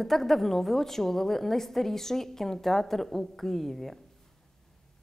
Не так давно ви очолили найстаріший кінотеатр у Києві,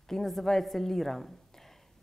який називається Ліра.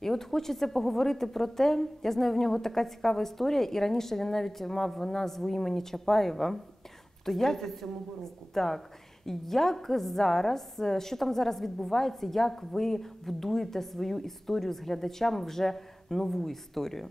І от хочеться поговорити про те, я знаю, в нього така цікава історія, і раніше він навіть мав назву імені Чапаєва. То як 37-го року. так, як зараз, е, що там зараз відбувається, як ви будуєте свою історію з глядачами вже нову історію?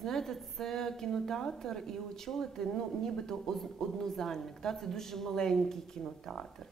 Знаєте, це кінотеатр і очолити ну нібито однозальник. Та це дуже маленький кінотеатр.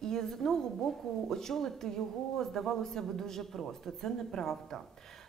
І з одного боку очолити його здавалося би дуже просто. Це неправда.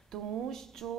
Тому що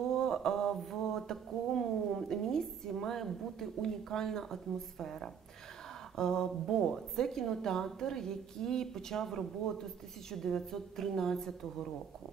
е, в такому місці має бути унікальна атмосфера. Е, Бо це кінотеатр, який почав роботу з 1913 року.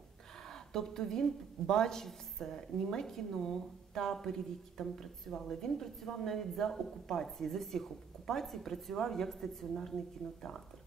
Тобто він бачив все, німе кіно, таперів, які там працювали. Він працював навіть за окупації, за всіх окупацій працював як стаціонарний кінотеатр.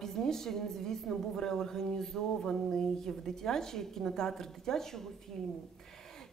Пізніше він, звісно, був реорганізований в дитячий кінотеатр дитячого фільму.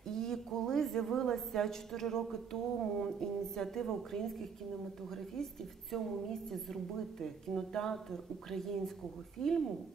І коли з'явилася 4 роки тому ініціатива українських кінематографістів в цьому місці зробити кінотеатр українського фільму,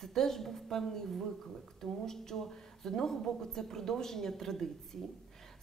це теж був певний виклик, тому що з одного боку це продовження традицій,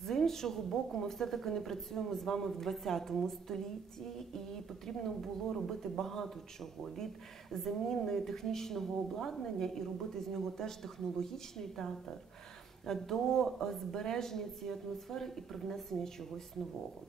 з іншого боку, ми все-таки не працюємо з вами в 20 столітті, і потрібно було робити багато чого від заміни технічного обладнання і робити з нього теж технологічний театр до е, збереження цієї атмосфери і привнесення чогось нового.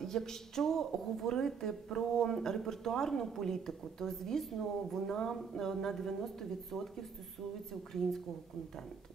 Якщо говорити про репертуарну політику, то звісно вона е, на 90% стосується українського контенту.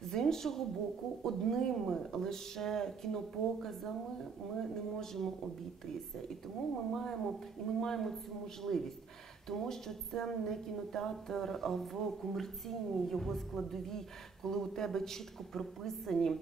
З іншого боку, одними лише кінопоказами ми не можемо обійтися, і тому ми маємо і ми маємо цю можливість, тому що це не кінотеатр в комерційній його складовій, коли у тебе чітко прописані.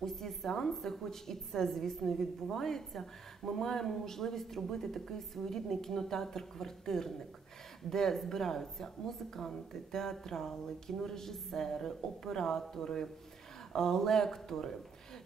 Усі сеанси, хоч і це, звісно, відбувається, ми маємо можливість робити такий своєрідний кінотеатр-квартирник, де збираються музиканти, театрали, кінорежисери, оператори, е, лектори.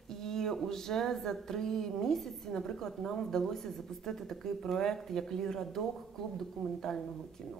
І вже за три місяці, наприклад, нам вдалося запустити такий проект, як Ліра Док, клуб документального кіно.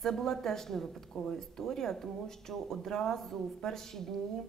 Це була теж не випадкова історія, тому що одразу в перші дні.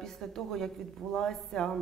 Після того, як відбулася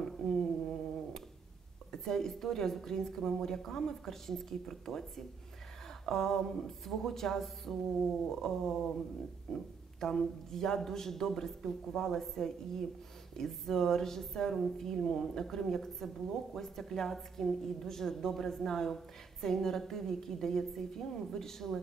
ця історія з українськими моряками в Карчинській протоці, свого часу там я дуже добре спілкувалася і з режисером фільму Крим, як це було, Костя Кляцкін, і дуже добре знаю цей наратив, який дає цей фільм. Вирішили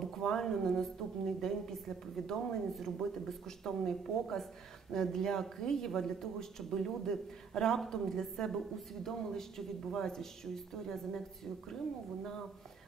буквально на наступний день після повідомлень зробити безкоштовний показ для Києва, для того, щоб люди раптом для себе усвідомили, що відбувається, що історія з анексією Криму вона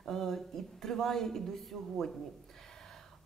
е, і триває і до сьогодні.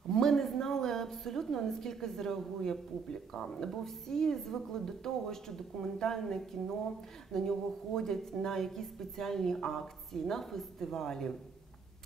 Ми не знали абсолютно наскільки зреагує публіка, бо всі звикли до того, що документальне кіно на нього ходять на якісь спеціальні акції, на фестивалі.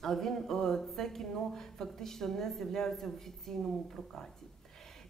А він е, це кіно фактично не з'являється в офіційному прокаті.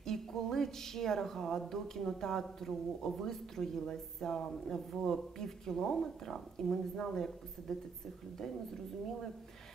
І коли черга до кінотеатру вистроїлася в пів кілометра, і ми не знали, як посадити цих людей, ми зрозуміли,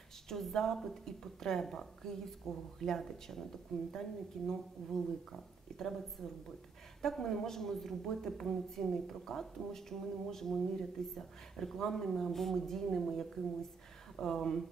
що запит і потреба київського глядача на документальне кіно велика, і треба це робити. Так ми не можемо зробити повноцінний прокат, тому що ми не можемо мірятися рекламними або медійними якимось. Ем,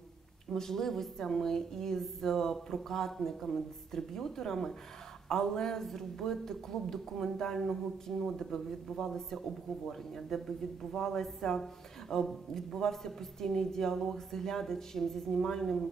Можливостями із е, прокатниками, дистриб'юторами, але зробити клуб документального кіно, де б відбувалося обговорення, де б відбувалося е, відбувався постійний діалог з глядачем, зі знімальним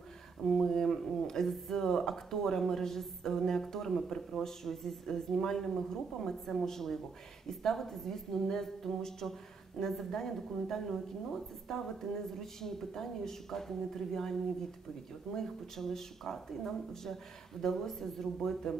з акторами, режис... не акторами, перепрошую, зі знімальними групами це можливо. І ставити, звісно, не тому, що завдання документального кіно це ставити незручні питання і шукати нетривіальні відповіді. От ми їх почали шукати, і нам вже вдалося зробити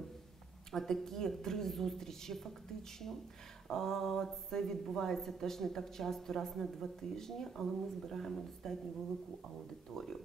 такі три зустрічі фактично. Це відбувається теж не так часто, раз на два тижні, але ми збираємо достатньо велику аудиторію.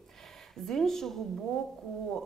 З іншого боку,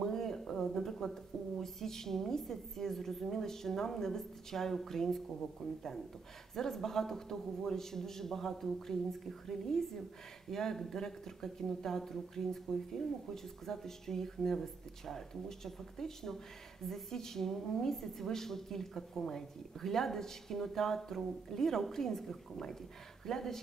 ми, е, наприклад, січні місяці зрозуміли, що нам не вистачає українського контенту. Зараз багато хто говорить, що дуже багато українських релізів. Я, як директорка кінотеатру українського фільму, хочу сказати, що їх не вистачає, тому що фактично за січень місяць вийшло кілька комедій. Глядач кінотеатру Ліра українських комедій. Глядач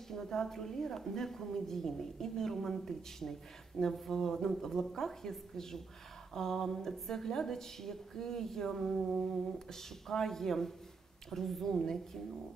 кінотеатру Ліра не комедійний і не романтичний. В, ну, в лапках я скажу. Це глядач, який ем, шукає розумне кіно,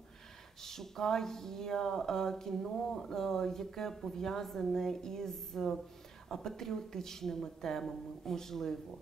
шукає е, кіно, е, яке пов'язане із е, патріотичними темами, можливо.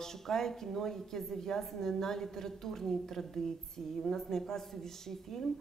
Шукає кіно, яке зав'язане на літературній традиції. У нас найкасовіший фільм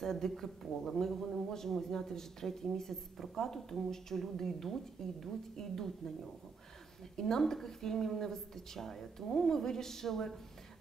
це Дике поле. Ми його не можемо зняти вже третій місяць з прокату, тому що люди йдуть і йдуть і йдуть на нього. І нам таких фільмів не вистачає. Тому ми вирішили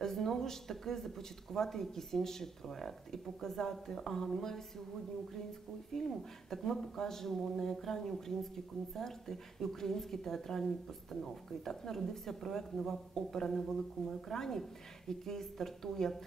е, знову ж таки започаткувати якийсь інший проект і показати, ага, немає сьогодні українського фільму, так ми покажемо на екрані українські концерти і українські театральні постановки. І так народився проект Нова опера на великому екрані, який стартує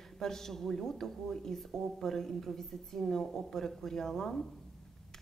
1 лютого із опери імпровізаційної опери Коріалан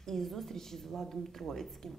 і зустрічі з Владом Троїцьким.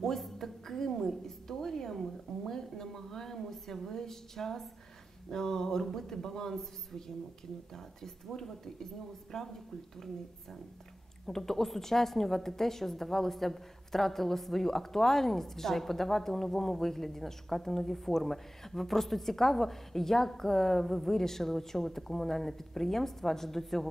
Ось такими історіями ми намагаємося весь час е, робити баланс в своєму кінотеатрі, створювати із нього справді культурний центр. Тобто осучаснювати те, що здавалося б втратило свою актуальність вже Так. і подавати у новому вигляді, шукати нові форми. Ви просто цікаво, як е, ви вирішили очолити комунальне підприємство, адже до цього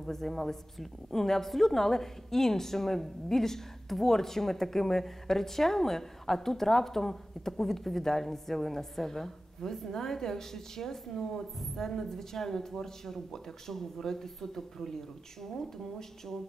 ви займалися абсолютно ну не абсолютно, але іншими, більш творчими такими речами. А тут раптом таку відповідальність взяли на себе. Ви знаєте, якщо чесно, це надзвичайно творча робота, якщо говорити суто про ліру. Чому? Тому що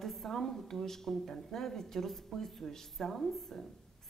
ти сам готуєш контент, навіть розписуєш сеанси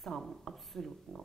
сам абсолютно.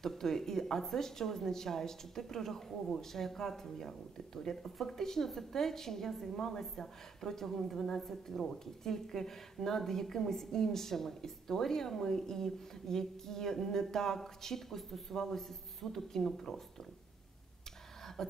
Тобто, і, а це що означає, що ти прораховуєш, а яка твоя аудиторія? Фактично, це те, чим я займалася протягом 12 років, тільки над якимись іншими історіями, і які не так чітко стосувалися суто кінопростору.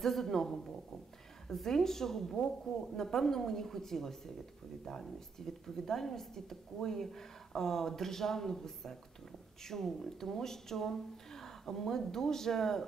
Це з одного боку. З іншого боку, напевно, мені хотілося відповідальності, відповідальності такої а, державного сектору. Чому? Тому що ми дуже е,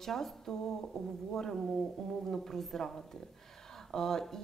часто говоримо умовно про зради.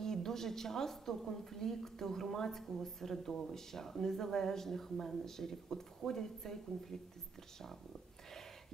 І дуже часто конфлікт громадського середовища, незалежних менеджерів, от входять в цей конфлікт із державою.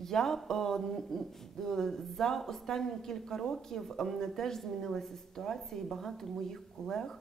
Я е, е, за останні кілька років ем, теж змінилася ситуація, і багато моїх колег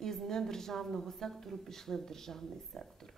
із недержавного сектору пішли в державний сектор.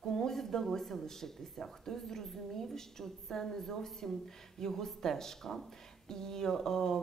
Комусь вдалося лишитися, хтось зрозумів, що це не зовсім його стежка, і е,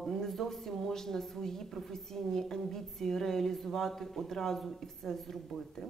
не зовсім можна свої професійні амбіції реалізувати одразу і все зробити.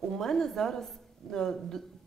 У мене зараз е,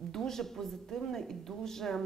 дуже позитивне і дуже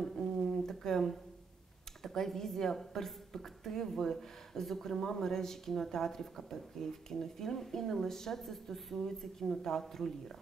таке. Така візія перспективи, зокрема мережі кінотеатрів КП Київ кінофільм, і не лише це стосується кінотеатру Ліра.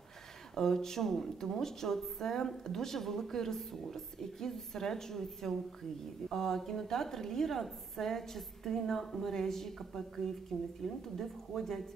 Е, Чому? Тому що це дуже великий ресурс, який зосереджується у Києві. Е, Кінотеатр Ліра це частина мережі КП Київ кінофільм. Туди входять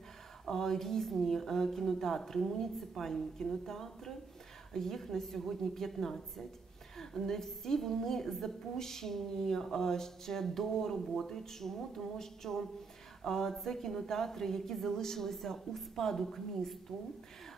е, різні е, кінотеатри, муніципальні кінотеатри. Їх на сьогодні 15. Не всі вони запущені е, ще до роботи. Чому? Тому що е, це кінотеатри, які залишилися у спадок місту.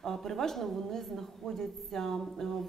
Е, Переважно вони знаходяться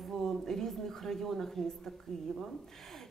в різних районах міста Києва.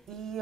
І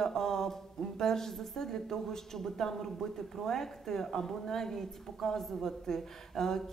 перш за все для того, щоб там робити проекти або навіть показувати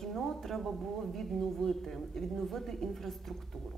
кіно, треба було відновити, відновити інфраструктуру.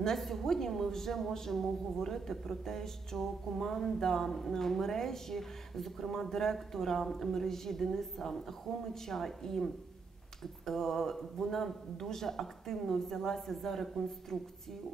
На сьогодні ми вже можемо говорити про те, що команда е, мережі, зокрема директора мережі Дениса Хомича, і е, вона дуже активно взялася за реконструкцію.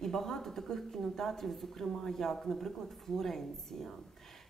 І багато таких кінотеатрів, зокрема, як, наприклад, Флоренція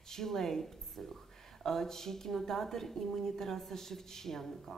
чи Лейпциг, е, чи кінотеатр імені Тараса Шевченка,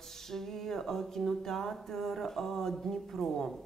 чи кінотеатр Дніпро.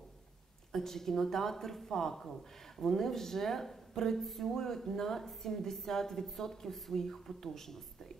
Чи кінотеатр Факел, вони вже працюють на 70% своїх потужностей.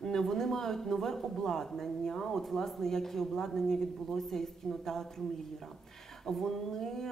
Вони мають нове обладнання, от власне, як і обладнання відбулося із кінотеатром Ліра. Вони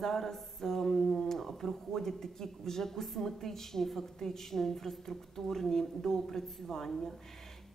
зараз ем, проходять такі вже косметичні, фактично інфраструктурні доопрацювання.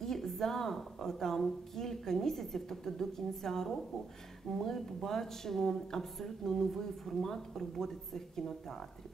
І за е, там кілька місяців, тобто до кінця року, ми побачимо абсолютно новий формат роботи цих кінотеатрів.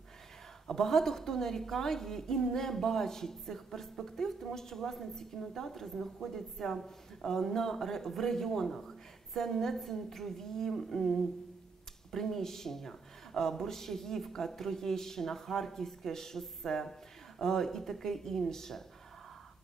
Багато хто нарікає і не бачить цих перспектив, тому що власне ці кінотеатри знаходяться е, на в районах. Це не центрові приміщення. Е, Борщагівка, Троєщина, Харківське шосе і таке інше.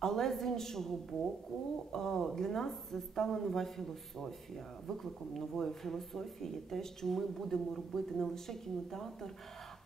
Але з іншого боку, е, для нас стала нова філософія. Викликом нової філософії є те, що ми будемо робити не лише кінотеатр,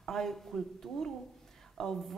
а й культуру е, в,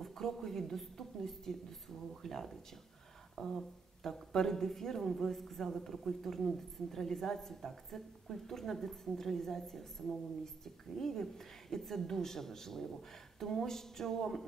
в кроковій доступності до свого глядача. Е, Так, перед ефіром ви сказали про культурну децентралізацію. Так, це культурна децентралізація в самому місті Києві, і це дуже важливо. Тому що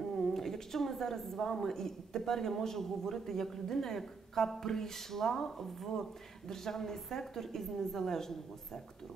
якщо ми зараз з вами, і тепер я можу говорити як людина, яка прийшла в державний сектор із незалежного сектору.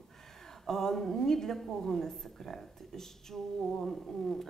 Ні для кого не секрет, що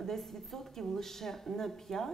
десь відсотків лише на 5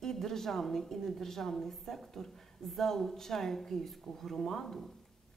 і державний, і недержавний сектор залучає київську громаду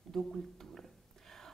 до культури.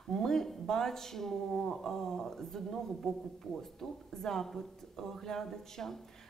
Ми бачимо з одного боку поступ, запит глядача,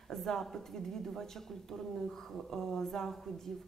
запит відвідувача культурних заходів.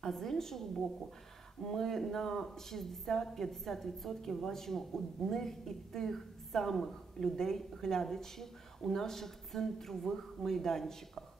А з іншого боку, ми на 60-50% бачимо одних і тих самих людей, глядачів у наших центрових майданчиках.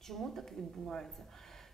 Чому так відбувається?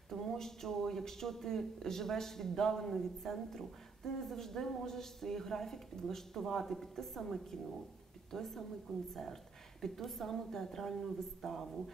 Тому що якщо ти живеш віддалено від центру, ти завжди можеш свій графік підлаштувати під те саме кіно, під той самий концерт, під ту саму театральну виставу,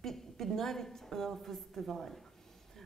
під, під навіть е, фестиваль.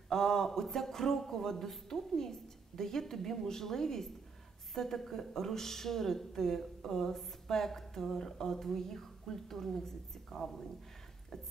А, оця крокова доступність дає тобі можливість все-таки розширити е, спектр е, твоїх культурних зацікавлень.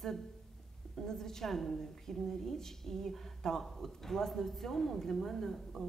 Це надзвичайно необхідна річ, і та от власне в цьому для мене е,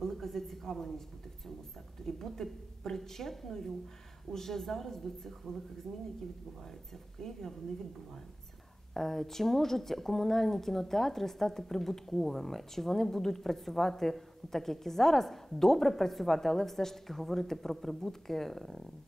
велика зацікавленість бути в цьому секторі, бути причетною уже зараз до цих великих змін, які відбуваються в Києві, а вони відбуваються. Е, Чи можуть комунальні кінотеатри стати прибутковими? Чи вони будуть працювати ну, так, як і зараз, добре працювати, але все ж таки говорити про прибутки е,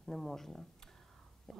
не можна?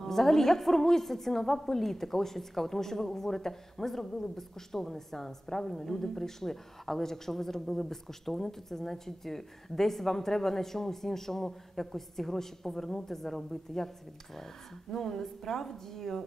Взагалі, як формується цінова політика? Ось що цікаво, тому що ви говорите, ми зробили безкоштовний сеанс, правильно? Люди Мгм. прийшли. Але ж якщо ви зробили безкоштовний, то це значить е, десь вам треба на чомусь іншому якось ці гроші повернути, заробити. Як це відбувається? Ну насправді е,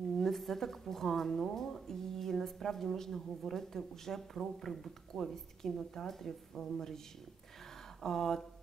не все так погано, і насправді можна говорити вже про прибутковість кінотеатрів в мережі.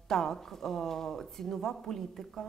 Так, е, цінова політика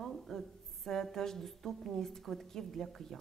це теж доступність квитків для киян.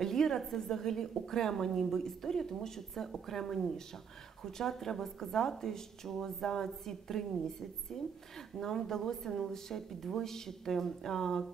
Ліра це взагалі окрема ніби історія, тому що це окрема ніша. Хоча треба сказати, що за ці три місяці нам вдалося не лише підвищити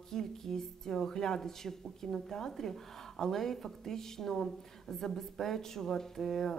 кількість е, глядачів у кінотеатрі, але й фактично забезпечувати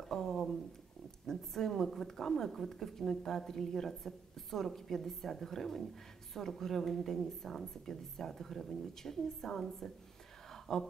цими квитками. Квитки в кінотеатрі Ліра це 40 і 50 гривень, 40 гривень денні сеанси, 50 гривень вечірні сеанси.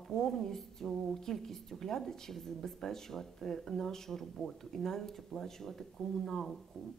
Повністю кількістю глядачів забезпечувати нашу роботу і навіть оплачувати комуналку.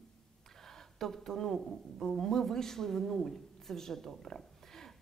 Тобто, ну ми вийшли в нуль, це вже добре.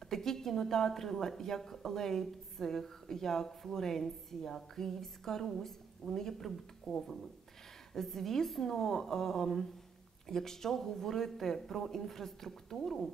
Такі кінотеатри, як Лейпциг, як Флоренція, Київська Русь, вони є прибутковими. Звісно, ем, якщо говорити про інфраструктуру,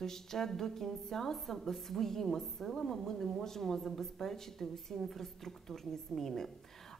то ще до кінця своїми силами ми не можемо забезпечити усі інфраструктурні зміни.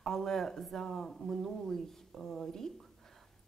Але за минулий е, рік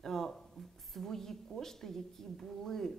е, свої кошти, які були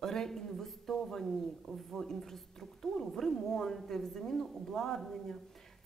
реінвестовані в інфраструктуру, в ремонти, в заміну обладнання,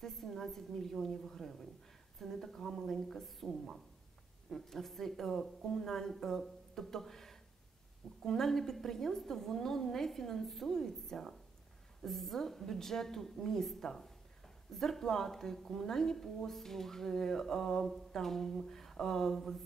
це 17 мільйонів гривень. Це не така маленька сума. Все, е, комуналь, тобто комунальне підприємство воно не фінансується з бюджету міста. Зарплати, комунальні послуги, е, там е,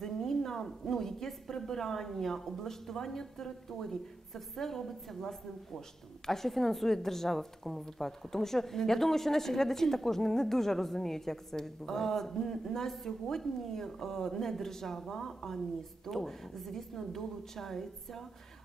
заміна, ну якесь прибирання, облаштування територій це все робиться власним коштом. А що фінансує держава в такому випадку? Тому що Не я думаю, що наші глядачі також не, не дуже розуміють, як це відбувається. На сьогодні е, не держава, а місто. То, звісно, долучається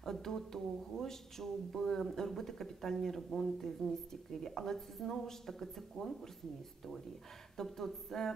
е, до того, щоб робити капітальні ремонти в місті Києві. Але це знову ж таки це конкурсні історії. Тобто, це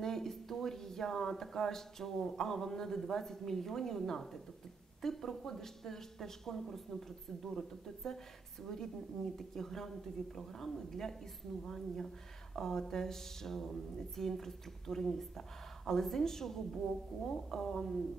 не історія така, що а вам треба 20 мільйонів нати. Тобто ти проходиш теж теж конкурсну процедуру. Тобто це своєрідні такі грантові програми для існування а, теж ем, цієї інфраструктури міста. Але з іншого боку, ем,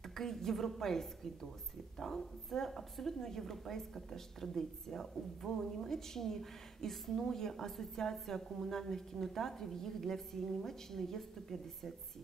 такий європейський досвід. Та? Це абсолютно європейська теж традиція. В Німеччині існує асоціація комунальних кінотеатрів, їх для всієї Німеччини є 157.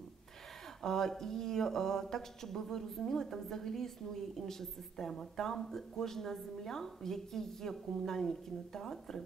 І е, так, щоб ви розуміли, там взагалі існує інша система. Там кожна земля, в якій є комунальні кінотеатри,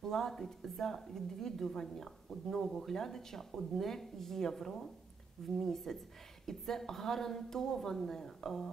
платить за відвідування одного глядача одне євро в місяць. І це е,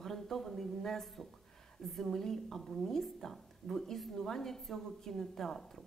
гарантований внесок землі або міста в існування цього кінотеатру.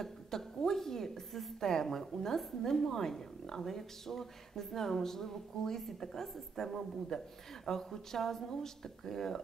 Так, такої системи у нас немає. Але якщо не знаю, можливо, колись і така система буде. Е, Хоча знову ж таки е,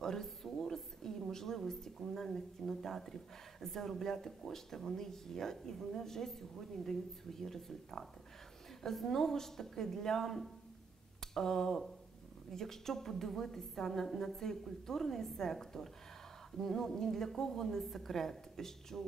ресурс і можливості комунальних кінотеатрів заробляти кошти вони є, і вони вже сьогодні дають свої результати. Знову ж таки, для е, якщо подивитися на, на цей культурний сектор, ну ні для кого не секрет, що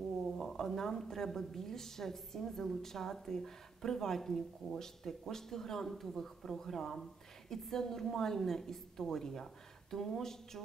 нам треба більше всім залучати приватні кошти, кошти грантових програм. І це нормальна історія, тому що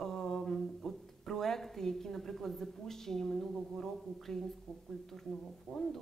ем, от проекти, які, наприклад, запущені минулого року Українського культурного фонду,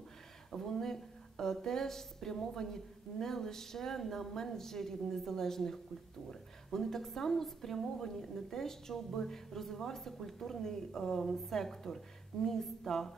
вони е, теж спрямовані не лише на менеджерів незалежних культури. Вони так само спрямовані на те, щоб розвивався культурний ем, сектор міста,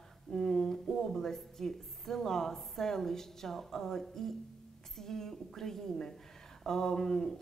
області, села, селища е, і всієї України. Ем,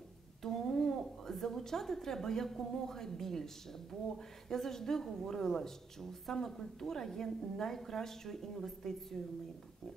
Тому залучати треба якомога більше, бо я завжди говорила, що саме культура є найкращою інвестицією в майбутнє.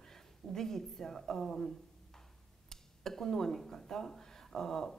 Дивіться, ем, економіка, е,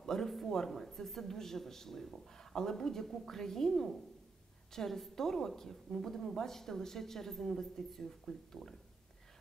реформи це все дуже важливо. Але будь-яку країну через 100 років ми будемо бачити лише через інвестицію в культуру.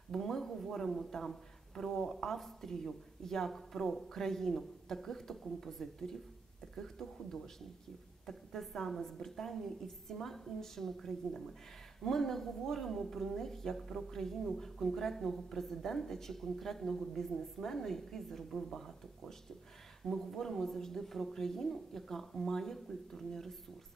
Бо ми говоримо там про Австрію як про країну таких-то композиторів, таких-то художників, так те саме з Британією і всіма іншими країнами. Ми не говоримо про них як про країну конкретного президента чи конкретного бізнесмена, який заробив багато коштів. Ми говоримо завжди про країну, яка має культурний ресурс.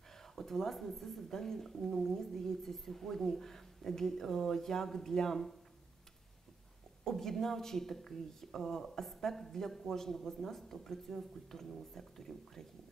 От, власне, це завдання, ну мені здається, сьогодні е, як для об'єднавчий такий е, аспект для кожного з нас, хто працює в культурному секторі України.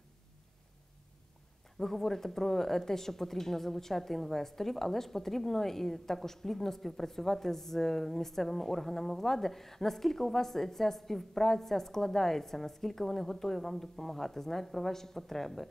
Ви говорите про е, те, що потрібно залучати інвесторів, але ж потрібно і також плідно співпрацювати з е, місцевими органами влади. Наскільки у вас ця співпраця складається? Наскільки вони готові вам допомагати? Знають про ваші потреби?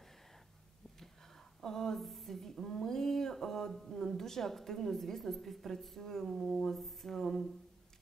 Ми дуже активно, звісно, співпрацюємо з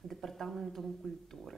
департаментом культури.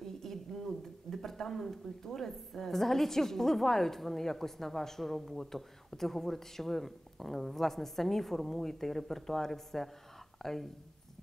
І, і ну, департамент культури це Взагалі, чи впливають вони якось на вашу роботу? От ви говорите, що ви власне самі формуєте і репертуар, і все.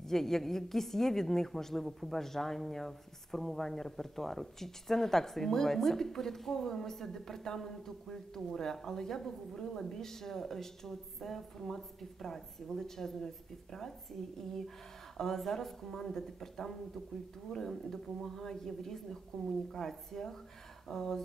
Є- Якісь є від них, можливо, побажання з формування репертуару? Чи, чи це не так все Ми, відбувається? ми підпорядковуємося департаменту культури, але я би говорила більше, е, що це формат співпраці, величезної співпраці. І зараз команда департаменту культури допомагає в різних комунікаціях,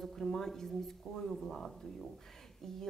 зокрема із міською владою. І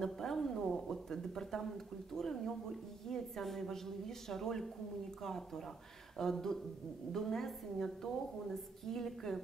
напевно, от департамент культури в нього і є ця найважливіша роль комунікатора, до- донесення того, наскільки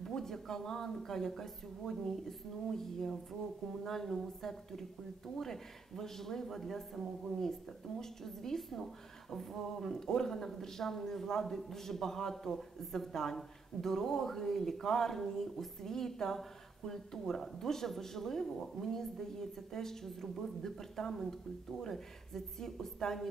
будь-яка ланка, яка сьогодні існує в комунальному секторі культури, важлива для самого міста, тому що, звісно, в органах державної влади дуже багато завдань: дороги, лікарні, освіта. Культура дуже важливо, мені здається, те, що зробив департамент культури за ці останні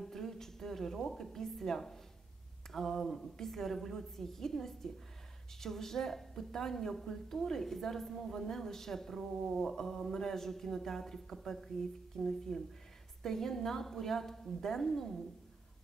3-4 роки після, після Революції Гідності, що вже питання культури, і зараз мова не лише про мережу кінотеатрів КП Київ кінофільм, стає на порядку денному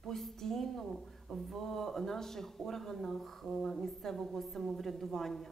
постійно в наших органах е, місцевого самоврядування.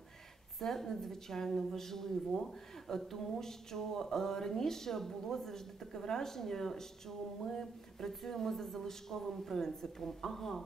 Це надзвичайно важливо, е, тому що е, раніше було завжди таке враження, що ми працюємо за залишковим принципом. Ага,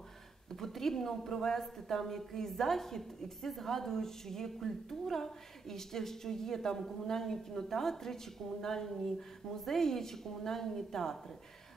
потрібно провести там якийсь захід, і всі згадують, що є культура, і ще що є там комунальні кінотеатри, чи комунальні музеї, чи комунальні театри.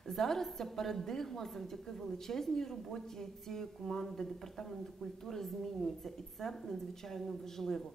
Зараз ця парадигма завдяки величезній роботі цієї команди департаменту культури змінюється, і це надзвичайно важливо.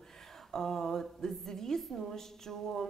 Звісно, що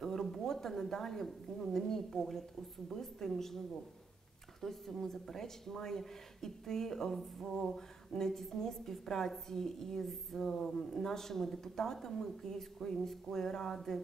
робота надалі, ну, на мій погляд, особистий, можливо, хтось цьому заперечить, має йти в тісній співпраці із нашими депутатами Київської міської ради,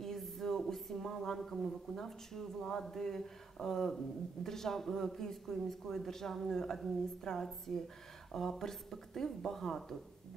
із усіма ланками виконавчої влади е, держав... е, Київської міської державної адміністрації. Е, Перспектив багато.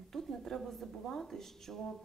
Тут не треба забувати, що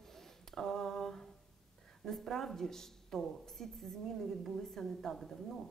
насправді що всі ці зміни відбулися не так давно.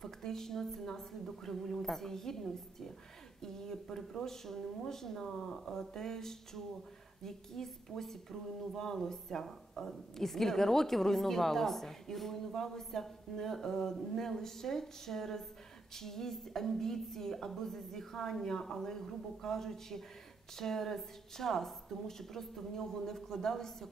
Фактично, це наслідок революції гідності. І перепрошую, не можна те, що в який спосіб руйнувалося е, І скільки не- років руйнувалося? так, і руйнувалося не, е, не лише через чиїсь амбіції або зазіхання, але, грубо кажучи, через час, тому що просто в нього не вкладалися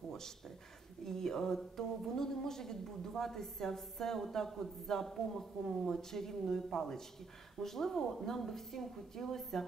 кошти. І е, то воно не може відбудуватися все отак, от за помахом чарівної палички. Можливо, нам би всім хотілося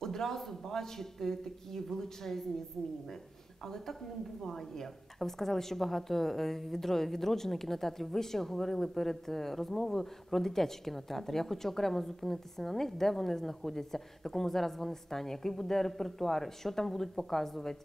одразу бачити такі величезні зміни, але так не буває. А Ви сказали, що багато е, відроджено кінотеатрів. Ви ще говорили перед е, розмовою про дитячі кінотеатри. Я хочу окремо зупинитися на них, де вони знаходяться, в якому зараз вони стані, який буде репертуар, що там будуть показувати.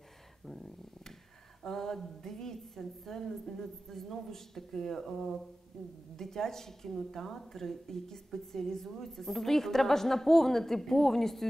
Е, Дивіться, це знову ж таки е, дитячі кінотеатри, які спеціалізуються Ну, тобто їх треба ж наповнити повністю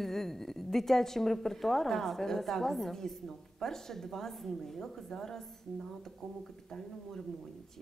дитячим репертуаром. Так, Це не так, складно. звісно. Перше два з них зараз на такому капітальному ремонті.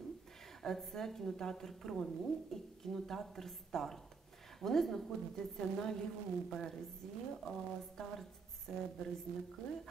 Е, Це кінотеатр Промінь і кінотеатр Старт. Вони знаходяться на лівому березі. Старт це Березняки.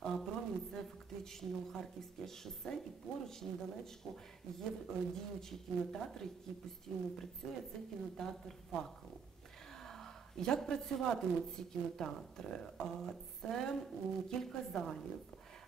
Промінь це фактично Харківське шосе, і поруч недалечко є е, діючий кінотеатр, який постійно працює. Це кінотеатр Факел. Як працюватимуть ці кінотеатри? Це кілька залів,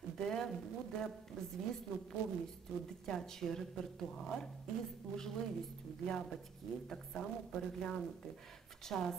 де буде, звісно, повністю дитячий репертуар із можливістю для батьків так само переглянути в час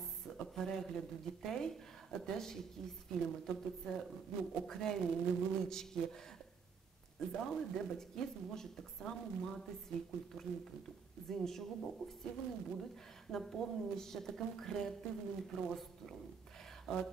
перегляду дітей е, теж якісь фільми. Тобто це ну, окремі невеличкі зали, де батьки зможуть так само мати свій культурний продукт. З іншого боку, всі вони будуть наповнені ще таким креативним простором.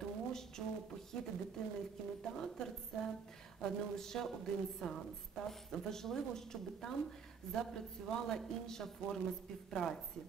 Тому що похід дитини в кінотеатр це не лише один сеанс. Так? Важливо, щоб там запрацювала інша форма співпраці.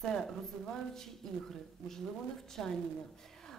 Це розвиваючі ігри, можливо, навчання.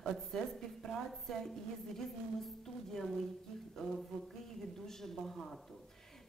Це співпраця із різними студіями, яких е, в Києві дуже багато.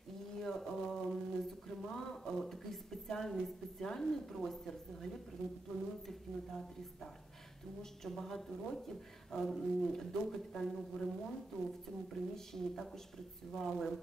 І, е, зокрема, е, такий спеціальний спеціальний простір взагалі планується в кінотеатрі Старт, тому що багато років е, до капітального ремонту в цьому приміщенні також працювали е,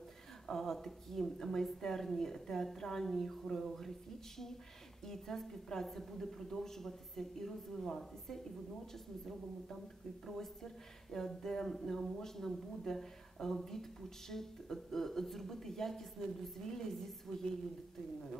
такі майстерні театральні і хореографічні. І ця співпраця буде продовжуватися і розвиватися, і водночас ми зробимо там такий простір, е, де е, можна буде е, відпочити, зробити якісне дозвілля зі своєю дитиною.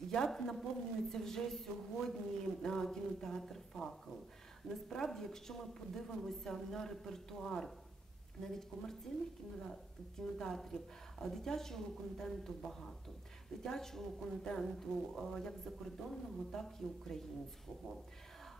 Як наповнюється вже сьогодні кінотеатр Факел? Насправді, якщо ми подивимося на репертуар навіть комерційних кінотеатрів, дитячого контенту багато. Дитячого контенту е, як закордонного, так і українського.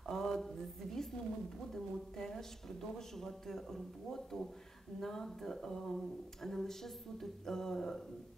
Е, Звісно, ми будемо теж продовжувати роботу над е, не лише суто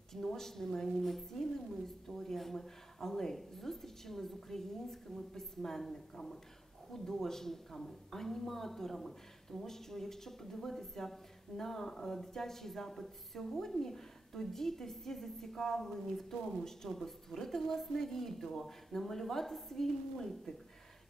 кіношними анімаційними історіями, але й зустрічами з українськими письменниками, художниками, аніматорами. Тому що якщо подивитися на е, дитячий запит сьогодні, то діти всі зацікавлені в тому, щоб створити власне відео, намалювати свій мультик.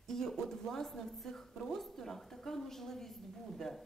І от власне в цих просторах така можливість буде е,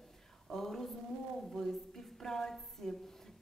розмови, співпраці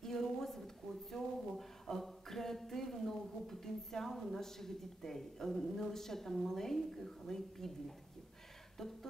і розвитку цього е, креативного потенціалу наших дітей, не лише там маленьких, але й підлітків. Тобто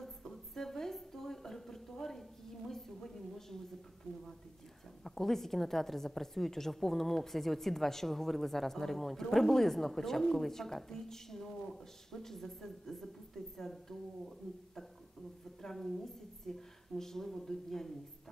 це весь той репертуар, який ми сьогодні можемо запропонувати дітям. А коли ці кінотеатри запрацюють уже в повному обсязі, оці два, що ви говорили зараз на ремонті? Промінь- Приблизно, хоча б коли чекати? Фактично швидше за все запуститься до ну так в травні місяці, можливо, до Дня міста.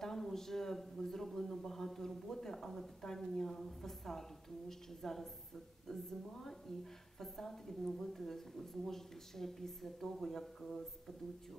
Там вже зроблено багато роботи, але питання фасаду, тому що зараз зима і фасад відновити зможуть лише після того, як е, спадуть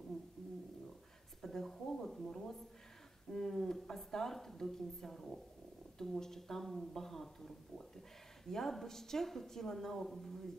спаде холод, мороз. А старт до кінця року, тому що там багато роботи. Я би ще хотіла на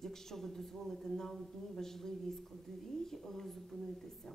якщо ви дозволите на одній важливій складовій е, зупинитися.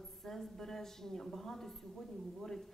Це збереження. Багато сьогодні говорить,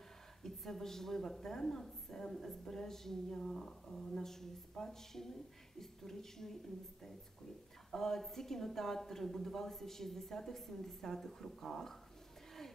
і це важлива тема. Це збереження е, нашої спадщини історичної і мистецької. Е, Ці кінотеатри будувалися в 60-х-70-х роках.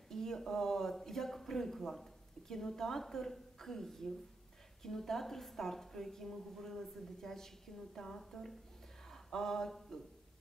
І е, як приклад, кінотеатр Київ, кінотеатр Старт, про який ми говорили, це дитячий кінотеатр.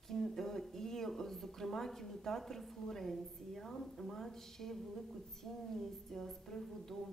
Кін- е, І, зокрема, кінотеатр Флоренція мають ще велику цінність е, з приводу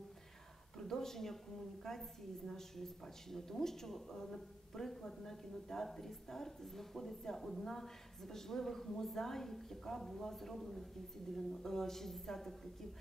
продовження комунікації з нашою спадщиною, тому що, е, наприклад, на кінотеатрі Старт знаходиться одна з важливих мозаїк, яка була зроблена в кінці 90 е, 60-х років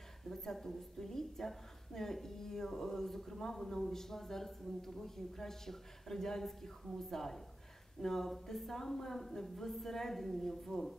ХХ століття. І, зокрема, вона увійшла зараз в антологію кращих радянських мозаїк. Е, Те саме всередині в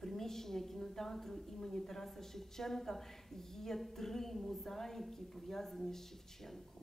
приміщення кінотеатру імені Тараса Шевченка є три мозаїки, пов'язані з Шевченком.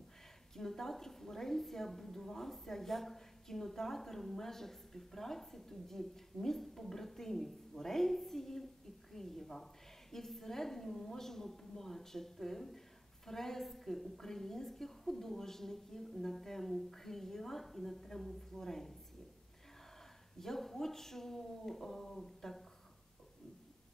Кінотеатр Флоренція будувався як кінотеатр в межах співпраці тоді міст побратимів Флоренції і Києва. І всередині ми можемо побачити фрески українських художників на тему Києва і на тему Флоренції. Я хочу е, так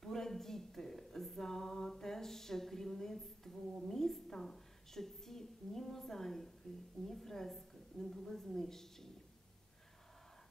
порадіти за теж керівництво міста, що ці ні мозаїки, ні фрески не були знищені.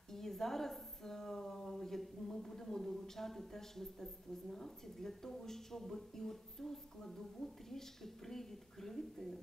І зараз е, ми будемо долучати теж мистецтвознавців для того, щоб і оцю складову трішки привідкрити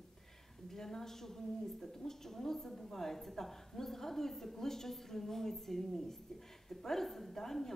для нашого міста, тому що воно забувається. Так, воно згадується, коли щось руйнується в місті. Тепер завдання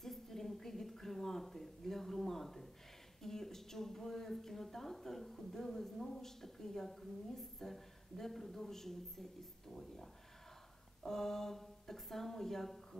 ці сторінки відкривати для громади. І щоб в кінотеатр ходили знову ж таки як місце, де продовжується історія. Е, Так само, як е,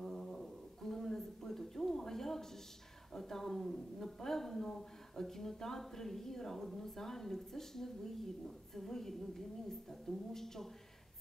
коли мене запитують, о, а як же ж там, напевно, е, кінотеатр Ліра, однозальник, це ж не вигідно, це вигідно для міста, тому що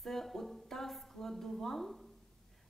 це от та складова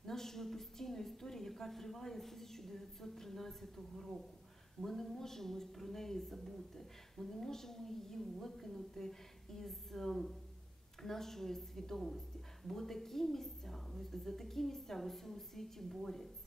нашої постійної історії, яка триває з 1913 року. Ми не можемо про неї забути, ми не можемо її викинути із е, нашої свідомості. Бо такі місця, за такі місця в усьому світі борються.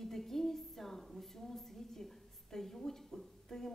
І такі місця в усьому світі стають тим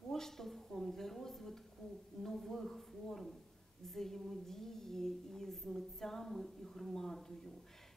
поштовхом для розвитку нових форм взаємодії із митцями і громадою,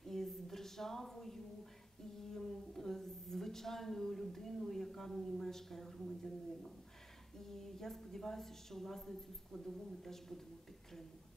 із державою і з звичайною людиною, яка в ній мешкає громадянином. І я сподіваюся, що власне цю складову ми теж будемо підтримувати.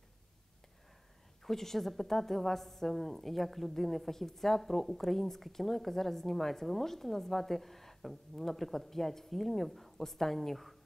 Хочу ще запитати вас, ем, як людини фахівця, про українське кіно, яке зараз знімається. Ви можете назвати, ем, наприклад, п'ять фільмів останніх,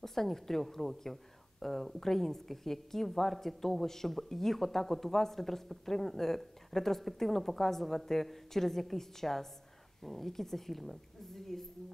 останніх трьох років е, українських, які варті того, щоб їх отак от у вас ретроспективно, ретроспективно показувати через якийсь час? Які це фільми? Звісно,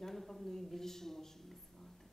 я напевно і більше можу назвати.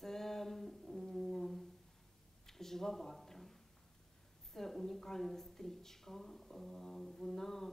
Це жива ватра, це унікальна стрічка. е, Вона,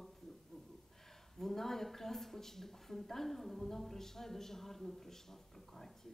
вона якраз хоч документальна, але вона пройшла і дуже гарно пройшла в прокаті.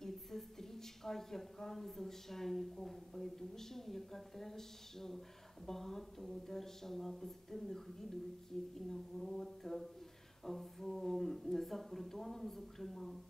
І це стрічка, яка не залишає нікого байдужим, яка теж е, багато одержала позитивних відгуків і нагород е, в, за кордоном, зокрема.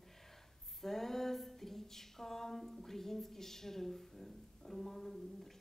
Це стрічка Українські шерифи Романа Бондарчука.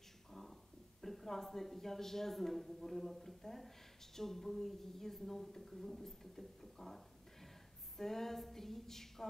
Прекрасна, і я вже з ним говорила про те, щоб її знову таки випустити в прокат. Це стрічка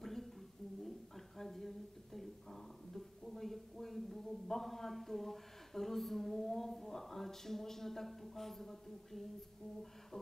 Припутні Аркадія Непетелюка, довкола якої було багато розмов, а чи можна так показувати українську, е,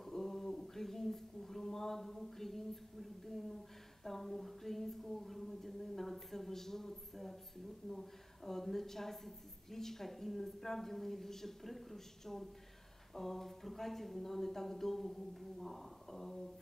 українську громаду, українську людину, там українського громадянина. Це важливо, це абсолютно е, на часі ця стрічка. І насправді мені дуже прикро, що е, в прокаті вона не так довго була е,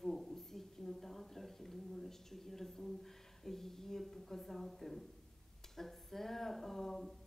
в усіх кінотеатрах. Я думаю, що є резон її показати. Це е,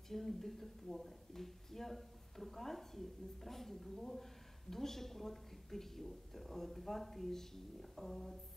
фільм Дике поле, яке в прокаті насправді було дуже короткий період, два тижні.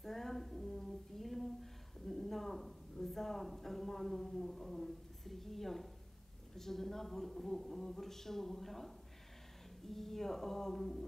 Це фільм на, за романом е, Сергія Жилина «Вор- Во- Ворошиловоград. І е,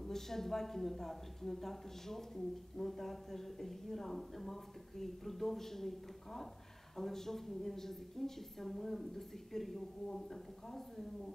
лише два кінотеатри. Кінотеатр Жовтень, кінотеатр Ліра мав такий продовжений прокат, але в жовтні він вже закінчився. Ми до сих пір його показуємо.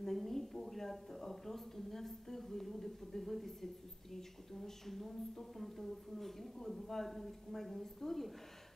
На мій погляд, е, просто не встигли люди подивитися цю стрічку, тому що нон-стопом телефонують. Інколи бувають навіть кумедні історії,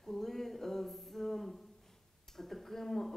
коли е, з таким е,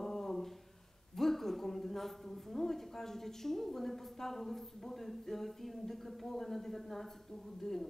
викликом до нас телефонують і кажуть, а чому вони поставили в суботу е, фільм Дике поле на 19 годину?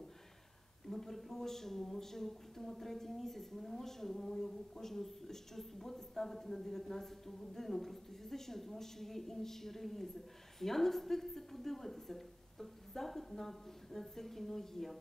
Ми перепрошуємо, ми вже його крутимо третій місяць. Ми не можемо його кожну щосуботи ставити на 19 годину, просто фізично, тому що є інші релізи. Я не встиг це подивитися. Тобто запит на, на це кіно є.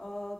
Е,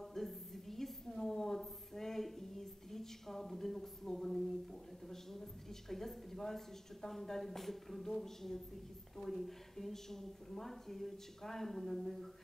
Звісно, це і стрічка Будинок слова, на мій погляд, важлива стрічка. Я сподіваюся, що там далі буде продовження цих історій в іншому форматі. Чекаємо на них.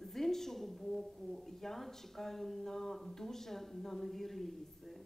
З іншого боку, я чекаю на дуже на нові релізи.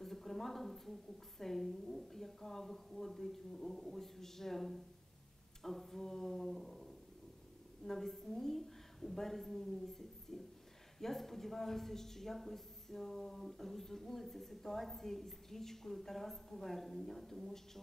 Зокрема, на гуцулку Ксенію, яка виходить ось уже в навесні, у березні місяці. Я сподіваюся, що якось е, розрулиться ситуація із стрічкою Тарас Повернення, тому що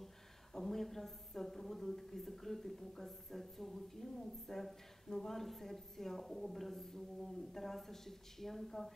ми якраз проводили такий закритий показ цього фільму. Це нова рецепція образу Тараса Шевченка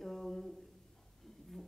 е,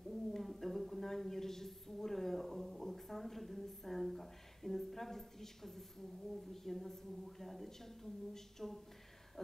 у виконанні режисури е, Олександра Денисенка. І насправді стрічка заслуговує на свого глядача, тому що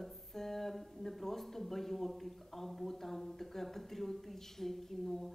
це не просто байопік або там таке патріотичне кіно.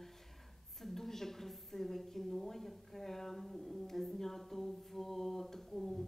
Це дуже красиве кіно, яке знято в такому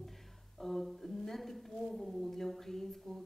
е, нетиповому для українського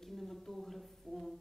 кінематографу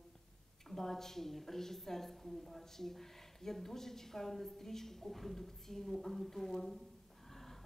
баченні, режисерському баченні. Я дуже чекаю на стрічку копродукційну Антон.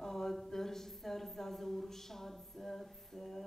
Е, Режисер Заза Урушадзе, це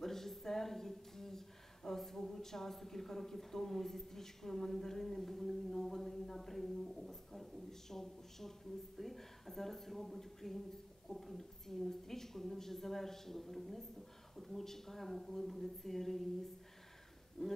режисер, який е, свого часу, кілька років тому, зі стрічкою Мандарини був номінований на премію Оскар, увійшов у шорт-листи, а зараз робить українську копродукційну стрічку. Вони вже завершили виробництво. От ми чекаємо, коли буде цей реліз.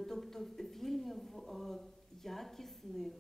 Тобто фільмів е, якісних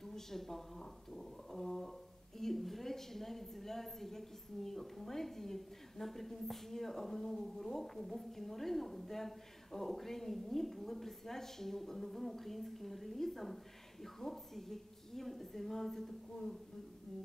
дуже багато. І, до речі, навіть з'являються якісні комедії. Наприкінці е, минулого року був кіноринок, де е, окремі дні були присвячені новим українським релізам. І хлопці, які займаються такою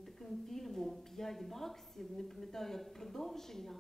таким фільмом 5 баксів, не пам'ятаю як продовження.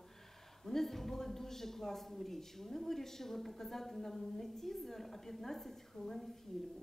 Вони зробили дуже класну річ. Вони вирішили показати нам не тізер, а 15 хвилин фільму.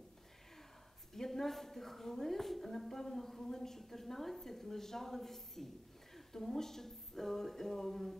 З 15 хвилин, напевно, хвилин 14 лежали всі, тому що це, е, ем,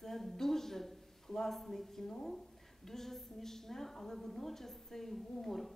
це дуже класне кіно, дуже смішне, але водночас цей гумор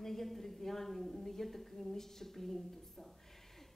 не є тривіальним, не є таким нижче плінтуса.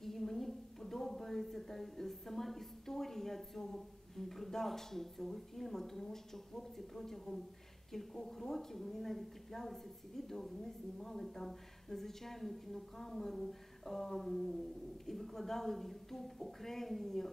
І мені подобається та е, сама історія цього продакшну цього фільму, тому що хлопці протягом кількох років мені навіть траплялися ці відео, вони знімали там надзвичайну кінокамеру ем, і викладали в Ютуб окремі е,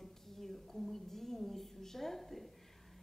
такі комедійні сюжети.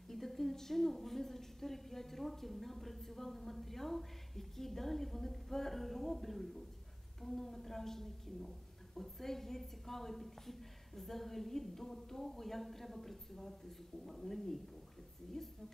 І таким чином вони за 4-5 років напрацювали матеріал, який далі вони перероблюють в повнометражне кіно. Оце є цікавий підхід взагалі до того, як треба працювати з гумором, на мій погляд, звісно.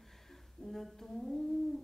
Н- Тому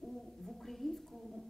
у, в, українському,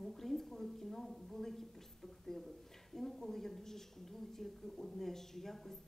в українського кіно великі перспективи. Інколи я дуже шкодую тільки одне, що якось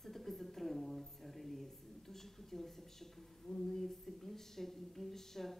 все-таки затримуються релізи. Дуже хотілося б, щоб вони все більше і більше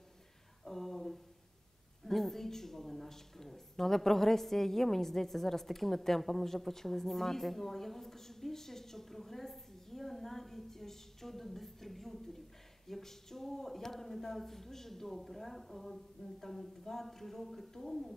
е, насичували наш простір. Ну, але прогресія є, мені здається, зараз такими темпами вже почали знімати. Звісно, я вам скажу більше, що прогрес є навіть щодо дистриб'юторів. Якщо я пам'ятаю це дуже добре, там 2-3 роки тому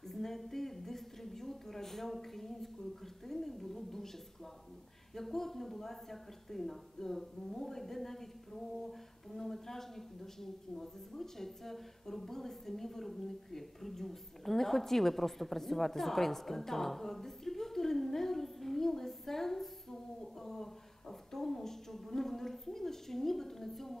знайти дистриб'ютора для української картини було дуже складно. Якою б не була ця картина, Е, мова йде навіть про повнометражне художнє кіно. Зазвичай це робили самі виробники, продюсери. Не так? хотіли просто працювати Ну, з так, українським кіно. Так, дистриб'ютори не розуміли сенсу е, в тому, щоб ну вони розуміли, що нібито на цьому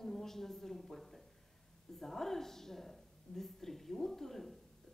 не можна заробити. Зараз же дистриб'ютори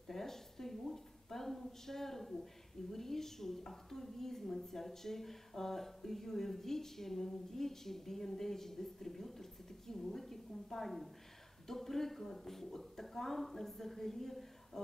теж стають в певну чергу і вирішують, а хто візьметься, чи е, UFD, чи MMD, чи B&H дистриб'ютор це такі великі компанії. До прикладу, от така взагалі е,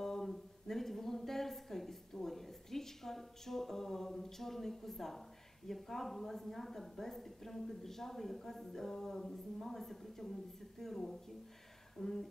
навіть волонтерська історія, стрічка е, Чорний козак, яка була знята без підтримки держави, яка е, знімалася протягом 10 років.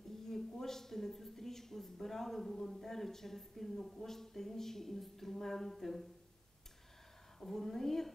І кошти на цю стрічку збирали волонтери через спільну кошт та інші інструменти. Вони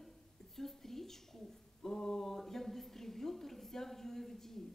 цю стрічку як дистриб'ютор взяв UFD.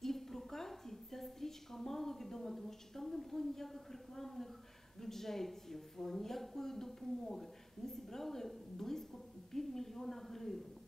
І в прокаті ця стрічка мало відома, тому що там не було ніяких рекламних бюджетів, ніякої допомоги. Вони зібрали близько півмільйона гривень.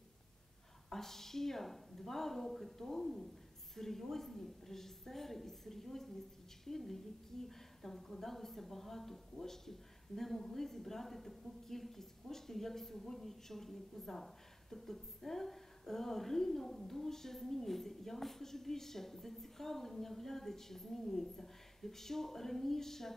А ще два роки тому серйозні режисери і серйозні стрічки, на які там вкладалося багато коштів, не могли зібрати таку кількість коштів, як сьогодні Чорний козак. Тобто це е, ринок дуже змінюється. Я вам скажу більше, зацікавлення глядачів змінюється. Якщо раніше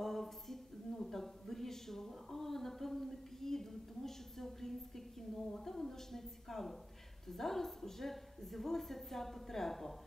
всі ну так вирішували, а напевно не піду, тому що це українське кіно, та воно ж не цікаво. То зараз вже з'явилася ця потреба.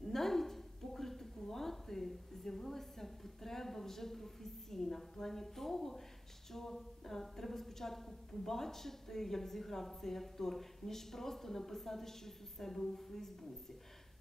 Навіть покритикувати з'явилася потреба вже професійна в плані того, що е, треба спочатку побачити, як зіграв цей актор, ніж просто написати щось у себе у Фейсбуці.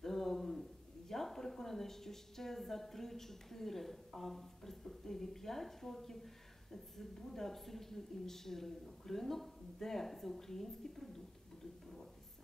Ем, я переконана, що ще за 3-4, а в перспективі 5 років це буде абсолютно інший ринок. Ринок, де за український продукт будуть боротися.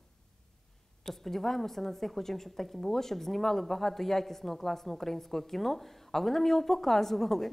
То сподіваємося на це, хочемо, щоб так і було, щоб знімали багато якісного, класного українського кіно, а ви нам його показували.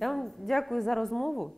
Я вам дякую за розмову.